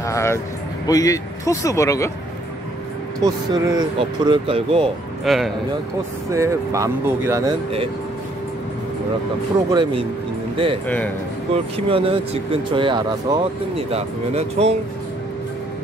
야, 뭐 이게 토스 뭐라고요? 토스를 어플을 깔고 예. 아니면 토스의 만복이라는 앱, 뭐랄까 프로그램이 있, 있는데 예. 그걸 키면은 집 근처에 알아서 뜹니다. 그러면은 총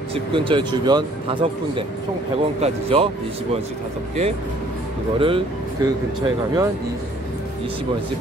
집 근처의 주변 다섯 군데, 총 100원까지죠. 20원씩 다섯 개. 이거를 그 근처에 가면 이 20원씩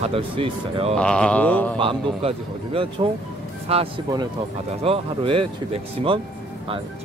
받을 수 있어요. 아. 그리고 만보까지 거두면 총 40원을 더 받아서 하루에 최 맥시멈 한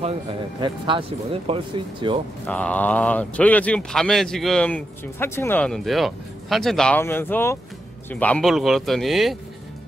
140원을 벌 수 있죠. 아, 저희가 지금 밤에 지금 지금 산책 나왔는데요. 산책 나오면서 지금 만보를 걸었더니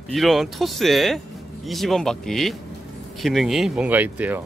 이런 토스에 20원 받기 기능이 뭔가 있대요.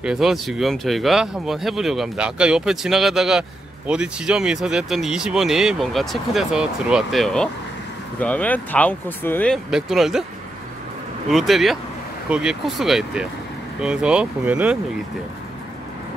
그래서 지금 저희가 한번 해보려고 합니다. 아까 옆에 지나가다가 어디 지점이 있어서 했더니 20원이 뭔가 체크돼서 들어왔대요. 그 다음에 다음 코스는 맥도날드? 롯데리아? 거기에 코스가 있대요. 그래서 보면은 여기 있대요.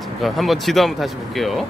잠깐 한번 지도 한번 다시 볼게요.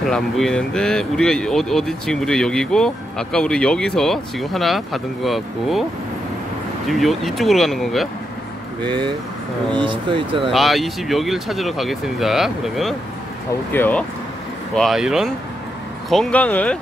잘 안 보이는데 우리가 어디, 어디 지금 우리가 여기고 아까 우리 여기서 지금 하나 받은 것 같고 지금 요, 이쪽으로 가는 건가요? 네. 어. 여기 20도 있잖아요. 아, 20 여기를 찾으러 가겠습니다. 그러면 가볼게요. 와, 이런 건강을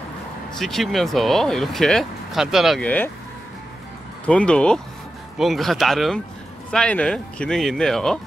지키면서 이렇게 간단하게 돈도 뭔가 나름 쌓이는 기능이 있네요.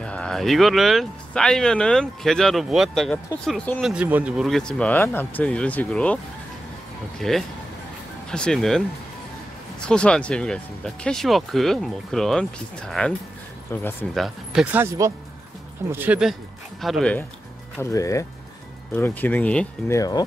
야, 이거를 쌓이면은 계좌로 모았다가 토스로 쏘는지 뭔지 모르겠지만 아무튼 이런 식으로 이렇게 할 수 있는 소소한 재미가 있습니다. 캐시워크 뭐 그런 비슷한 그런 것 같습니다. 140원? 한번 최대 하루에 하루에 이런 기능이 있네요.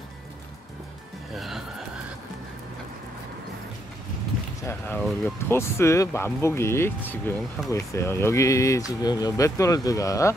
자, 우리가 토스 만보기 지금 하고 있어요. 여기 지금 요 맥도날드가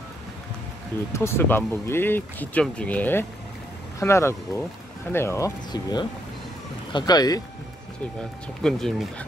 그 토스 만보기 기점 중에 하나라고 하네요. 지금 가까이 저희가 접근 중입니다.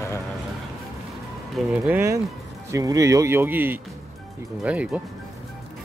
아, 그러면은 지금 우리가 여기, 여기 이건가요 이거?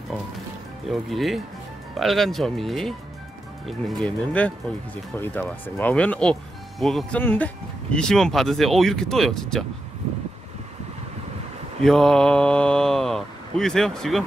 어 여기 빨간 점이 있는 게 있는데 거기 이제 거의 다 왔어요. 와면 어 뭐가 떴는데 20원 받으세요. 어 이렇게 떠요 진짜. 이야 보이세요 지금?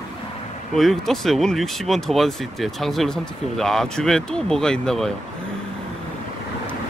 어 이렇게 떴어요. 오늘 60원 더 받을 수 있대요. 장소를 선택해보자. 아 주변에 또 뭐가 있나봐요.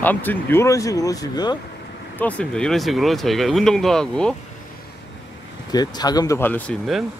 아무튼 이런 식으로 지금 떴습니다. 이런 식으로 저희가 운동도 하고 이렇게 자금도 받을 수 있는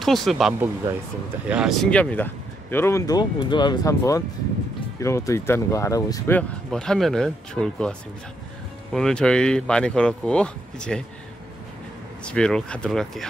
토스 만보기가 있습니다. 야 신기합니다. 여러분도 운동하면서 한번 이런 것도 있다는 거 알아보시고요. 한번 하면은 좋을 것 같습니다. 오늘 저희 많이 걸었고 이제 집에로 가도록 할게요.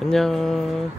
안녕.